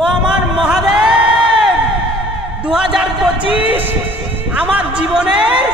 ও আমার মহাদেব দু হাজার পঁচিশ আমার জীবনের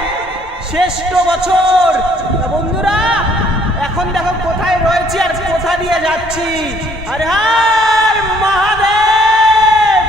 শ্রেষ্ঠ বছর। বন্ধুরা, এখন দেখো কোথায় রয়েছি আর কোথা দিয়ে যাচ্ছি। আরে হার মহাদেব!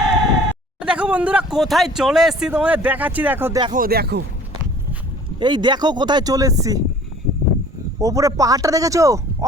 দেখো বন্ধুরা, কোথায় চলে এসেছি তোমাদের দেখাচ্ছি, দেখো দেখো দেখো। এই দেখো কোথায় চলে এসছি। ওপরে পাহাড়টা দেখেছ?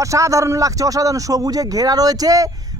অসাধারণ লাগছে, অসাধারণ সবুজে ঘেরা রয়েছে।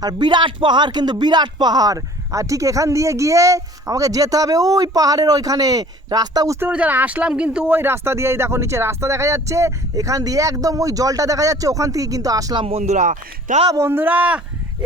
আর বিরাট পাহাড়, কিন্তু বিরাট পাহাড়। আর ঠিক এখান দিয়ে গিয়ে আমাকে যেতে হবে ওই পাহাড়ের ওইখানে। রাস্তা বুঝতে পেরেছি? আর আসলাম কিন্তু ওই রাস্তা দিয়েই। দেখো, নিচে রাস্তা দেখা যাচ্ছে, এখান দিয়ে একদম ওই জলটা দেখা যাচ্ছে, ওখান থেকে কিন্তু আসলাম বন্ধুরা। তা বন্ধুরা,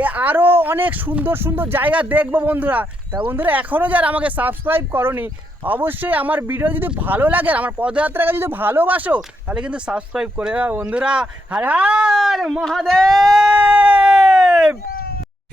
এ আরও অনেক সুন্দর সুন্দর জায়গা দেখব বন্ধুরা। তা বন্ধুরা এখনও যারা আমাকে সাবস্ক্রাইব করনি অবশ্যই আমার ভিডিও যদি ভালো লাগে আমার পদযাত্রাকে যদি ভালোবাসো, তাহলে কিন্তু সাবস্ক্রাইব করে দাও বন্ধুরা। হার হার মহাদেব!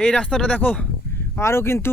এই রাস্তাটা দেখো আরও কিন্তু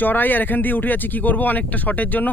চড়াই আর এখান দিয়ে উঠে যাচ্ছি, কী করব? অনেকটা শটের জন্য।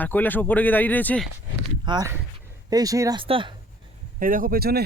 আর কৈলাস ওপরে গিয়ে দাঁড়িয়ে রয়েছে। আর এই সেই রাস্তা, এই দেখো পেছনে।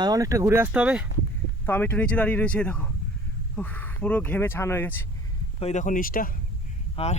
আর অনেকটা ঘুরে আসতে হবে। তো আমি একটু নিচে দাঁড়িয়ে রয়েছি, এই দেখো। পুরো ঘেমে ছান হয়ে গেছে। ওই দেখো নিচটা। আর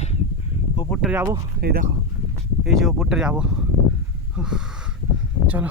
ওপরটা যাব। এই দেখো, এই যে ওপরটা যাব। চলো,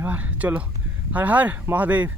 এবার চলো। হার হার, মহাদেব।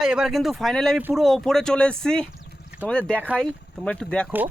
এবার কিন্তু ফাইনালি আমি পুরো ওপরে চলে এসেছি। তোমাদের দেখাই, তোমরা একটু দেখো।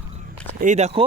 এই দেখো,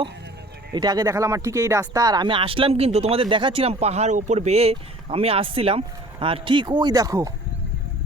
এটা আগে দেখালাম, আর ঠিক এই রাস্তা। আর আমি আসলাম কিন্তু, তোমাদের দেখাচ্ছিলাম পাহাড় ওপর বেয়ে আমি আসছিলাম। আর ঠিক ওই দেখো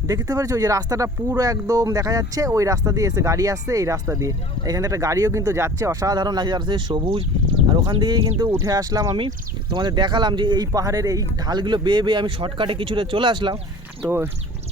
দেখতে পেরেছ? ওই যে রাস্তাটা পুরো একদম দেখা যাচ্ছে, ওই রাস্তা দিয়ে এসে গাড়ি আসছে, এই রাস্তা দিয়ে। এখানে একটা গাড়িও কিন্তু যাচ্ছে, অসাধারণ লাগছে আর সবুজ। আর ওখান থেকেই কিন্তু উঠে আসলাম আমি। তোমাদের দেখালাম যে এই পাহাড়ের এই ঢালগুলো বেয়ে বেয়ে আমি শর্টকাটে কিছুটা চলে আসলাম। তো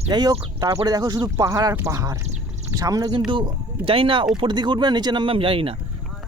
যাই হোক, তারপরে দেখো শুধু পাহাড় আর পাহাড়। সামনে কিন্তু জানি না ওপর দিকে উঠবে না, নিচে নামবে, আমি জানি না।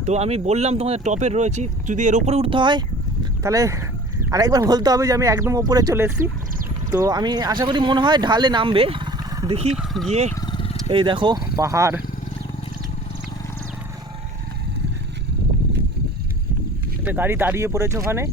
তো আমি বললাম তোমাদের টপের রয়েছি, যদি এর ওপরে উঠতে হয়, তাহলে আরেকবার বলতে হবে যে আমি একদম ওপরে চলে এসেছি। তো আমি আশা করি মনে হয় ঢালে নামবে। দেখি গিয়ে, এই দেখো পাহাড়। একটা গাড়ি দাঁড়িয়ে পড়েছে ওখানে।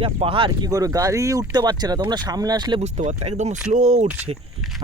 যা পাহাড়, কী করবে? গাড়ি উঠতে পারছে না, তোমরা সামনে আসলে বুঝতে পারতো, একদম স্লো উঠছে।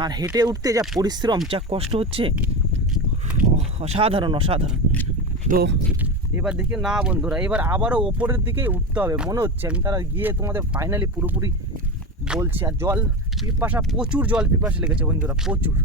আর হেঁটে উঠতে যা পরিশ্রম, যা কষ্ট হচ্ছে, অসাধারণ অসাধারণ। তো এবার দেখি, না বন্ধুরা, এবার আবারও ওপরের দিকেই উঠতে হবে, মনে হচ্ছে আমি। তারা গিয়ে তোমাদের ফাইনালি পুরোপুরি বলছি আর জল পিপাসা প্রচুর জল পিপাসা লেগেছে বন্ধুরা প্রচুর।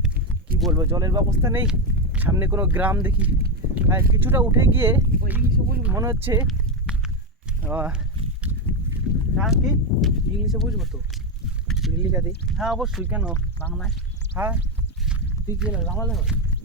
কি বলব জলের ব্যবস্থা নেই। সামনে কোনো গ্রাম দেখি। আর কিছুটা উঠে গিয়ে ওই ইংলিশে বলব মনে হচ্ছে হ্যাঁ কি? ইংলিশে বুঝব তো লিখা দিই। হ্যাঁ অবশ্যই কেন? বাংলায়? হ্যাঁ। তুই কি বাংলা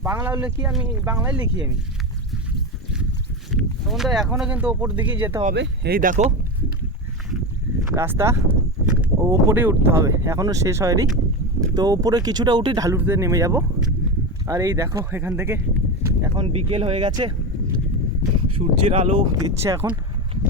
বাংলা লিখি আমি বাংলায় লিখি আমি? তোমাদের এখনও কিন্তু ওপর দিকেই যেতে হবে। এই দেখো রাস্তা ওপরেই উঠতে হবে। এখনও শেষ হয়নি। তো ওপরে কিছুটা উঠে ঢালুতে নেমে যাব। আর এই দেখো, এখান থেকে এখন বিকেল হয়ে গেছে। সূর্যের আলো দিচ্ছে এখন।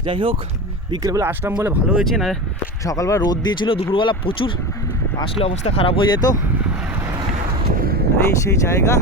যাই হোক, বিকেলবেলা আসলাম বলে ভালো হয়েছে। না, সকালবেলা রোদ দিয়েছিল, দুপুরবেলা প্রচুর। আসলে অবস্থা খারাপ হয়ে যেত। এই সেই জায়গা।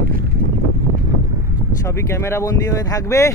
সবই ক্যামেরা বন্দি হয়ে থাকবে।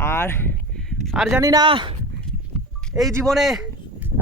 আর আর জানি না, এই জীবনে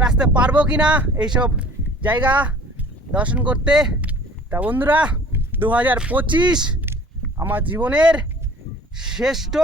রাস্তায় পারব কি না এইসব জায়গা দর্শন করতে? তা বন্ধুরা দু হাজার পঁচিশ আমার জীবনের শ্রেষ্ঠ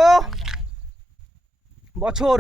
বছর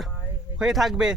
হয়ে থাকবে।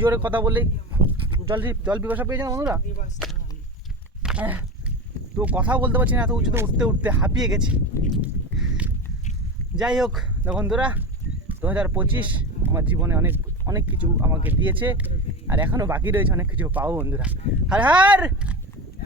জোরে কথা বললেই জল জল পিপাসা পেয়েছেন বন্ধুরা? তো কথা বলতে পারছি না, এত উঁচুতে উঠতে উঠতে হাঁপিয়ে গেছি। যাই হোক বন্ধুরা দু হাজার পঁচিশ আমার জীবনে অনেক অনেক কিছু আমাকে দিয়েছে, আর এখনও বাকি রয়েছে অনেক কিছু পাবো বন্ধুরা। হর হর!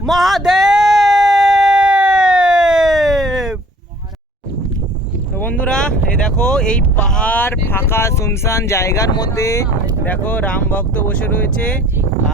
মহাদেব! তো বন্ধুরা, এই দেখো, এই পাহাড় ফাঁকা শুনশান জায়গার মধ্যে, দেখো, রাম ভক্ত বসে রয়েছে,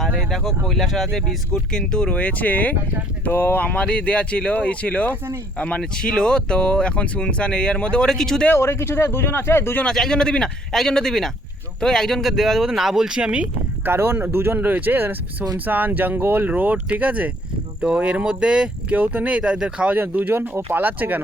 আর এই দেখো কৈলাসরাতে বিস্কুট কিন্তু রয়েছে। তো আমারই দেয়া ছিল এই ছিল মানে ছিল, তো এখন শুনশান এরিয়ার মধ্যে, ওরে কিছু দে, ওরে কিছু দে, দুজন আছে দুজন আছে একজনটা দিবি না একজনটা দিবি না। তো একজনকে দেওয়া দেবো না বলছি আমি, কারণ দুজন রয়েছে, এখানে শুনশান, জঙ্গল, রোড, ঠিক আছে? তো এর মধ্যে কেউ তো নেই, তাদের খাওয়ার জন্য দুজন, ও পালাচ্ছে কেন?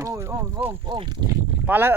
পালা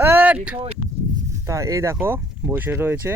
তা এই দেখো, বসে রয়েছে।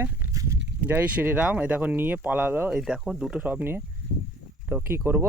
জয় শ্রীরাম, এই দেখো নিয়ে পালালো, এই দেখো দুটো সব নিয়ে। তো কি করব?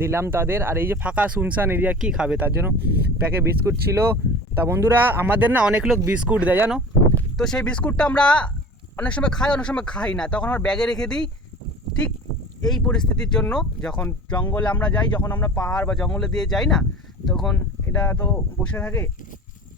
দিলাম তাদের, আর এই যে ফাঁকা শুনশান এরিয়া কি খাবে? তার জন্য প্যাকে বিস্কুট ছিল। তা বন্ধুরা, আমাদের না অনেক লোক বিস্কুট দেয়, জানো? তো সেই বিস্কুটটা আমরা অনেক সময় খাই, অনেক সময় খাই না। তখন আমরা ব্যাগে রেখে দিই। ঠিক এই পরিস্থিতির জন্য যখন জঙ্গলে আমরা যাই, যখন আমরা পাহাড় বা জঙ্গলে দিয়ে যাই না, তখন এটা তো বসে থাকে।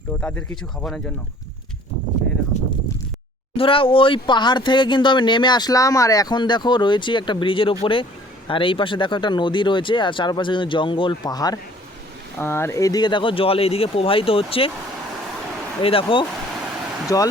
তো তাদের কিছু খাবারের জন্য। বন্ধুরা, ওই পাহাড় থেকে কিন্তু আমি নেমে আসলাম। আর এখন দেখো, রয়েছি একটা ব্রিজের উপরে। আর এই পাশে দেখো একটা নদী রয়েছে। আর চারপাশে কিন্তু জঙ্গল, পাহাড়। আর এইদিকে দেখো জল এইদিকে প্রবাহিত হচ্ছে। এই দেখো, জল।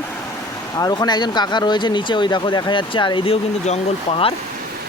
আর ওখানে একজন কাকা রয়েছে নিচে, ওই দেখো দেখা যাচ্ছে, আর এইদিকেও কিন্তু জঙ্গল, পাহাড়।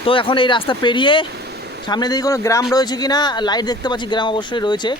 তো এখন এই রাস্তা পেরিয়ে সামনে দিকে কোনো গ্রাম রয়েছে কি না লাইট দেখতে পাচ্ছি, গ্রাম অবশ্যই রয়েছে।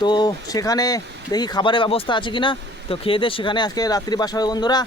তো সেখানে দেখি খাবারের ব্যবস্থা আছে কি না তো খেয়ে দিয়ে সেখানে আজকে রাত্রিবাস হবে বন্ধুরা।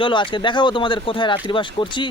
চলো আজকে দেখাবো তোমাদের কোথায় রাত্রিবাস করছি।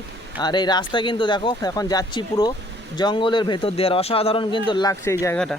আর এই রাস্তা কিন্তু দেখো, এখন যাচ্ছি পুরো জঙ্গলের ভেতর দিয়ে, আর অসাধারণ কিন্তু লাগছে এই জায়গাটা।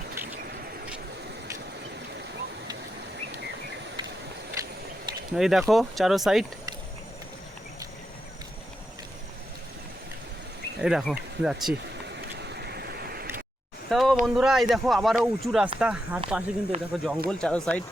এই দেখো, চারো সাইড এই দেখো, যাচ্ছি। তো বন্ধুরা, এই দেখো, আবারও উঁচু রাস্তা। আর পাশে কিন্তু এই দেখো জঙ্গল, চারো সাইড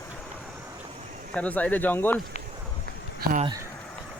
চারো সাইডে জঙ্গল। আর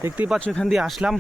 দেখতেই পাচ্ছ, এখান দিয়ে আসলাম।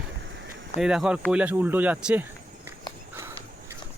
এই দেখো, আর কৈলাস উল্টো যাচ্ছে।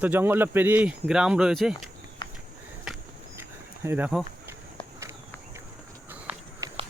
তো জঙ্গলটা পেরিয়েই গ্রাম রয়েছে। এই দেখো।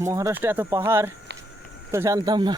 মহারাষ্ট্রে এত পাহাড়, তো জানতাম না।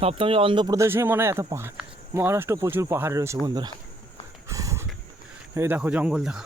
ভাবতাম যে অন্ধ্রপ্রদেশেই মনে হয় এত পাহাড়। মহারাষ্ট্র প্রচুর পাহাড় রয়েছে বন্ধুরা। এই দেখো জঙ্গল, দেখো।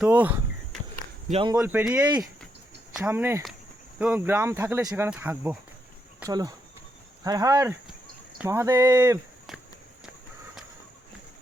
তো জঙ্গল পেরিয়েই সামনে তো গ্রাম থাকলে সেখানে থাকব। চলো, হর হার, মহাদেব।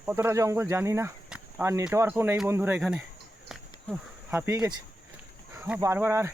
কতটা জঙ্গল জানি না, আর নেটওয়ার্কও নেই বন্ধুরা এখানে। হাঁপিয়ে গেছে। বারবার আর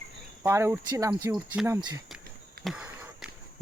পাহাড়ে উঠছি, নামছি উঠছি, নামছি।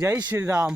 জয় শ্রীরাম।